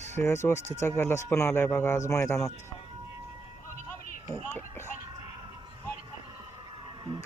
श्रेयस वस्तीचा गलास पण आलाय बघा आज मैदानात.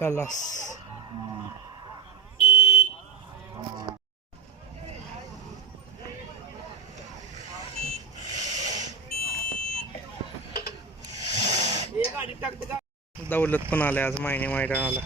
गलास. दौलत पण आलाय आज मायने मैदानाला.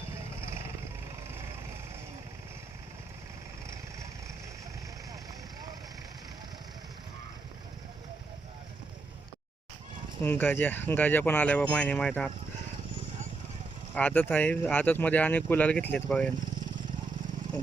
गाज्या गाज्या पण आल्या बा मायने मैदानात आदत आहे आदतमध्ये अनेक गुलाल घेतलेत बघा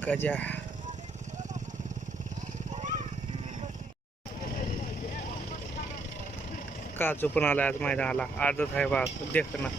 गाज्या. काजू पण आला आज मैदानाला आदत आहे बा देख ना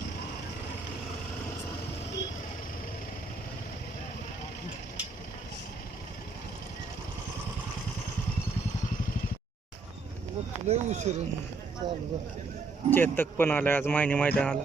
चेतक पण आलाय आज मायने मैदानाला.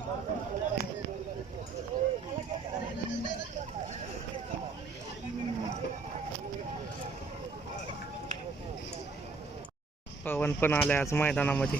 पवन पण आलाय आज मैदानामध्ये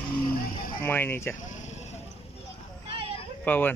मायनीच्या. पवन.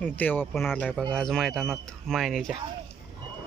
देवा पण आलाय बघा आज मैदानात मायनेच्या.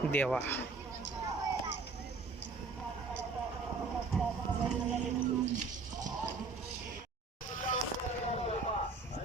देवा.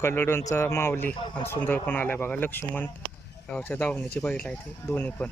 कलोडोनचा माऊली आणि सुंदर पण आलाय बघा. लक्ष्मण गावच्या दावणीची बैल आहे ते दोन्ही पण.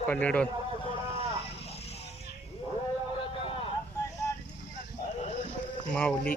कलडोन माऊली.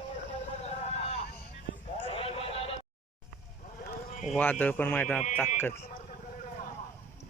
वादळ पण मैदानात ताकद.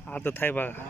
आदत आहे बघा.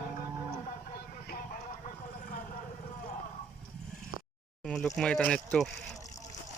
मुलूक मैदान एक तो.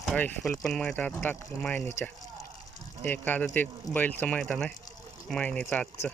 रायफल पण मैदानात ताकद मायनीच्या. एक आदत एक बैलचं मैदान आहे मायनीचं आजचं.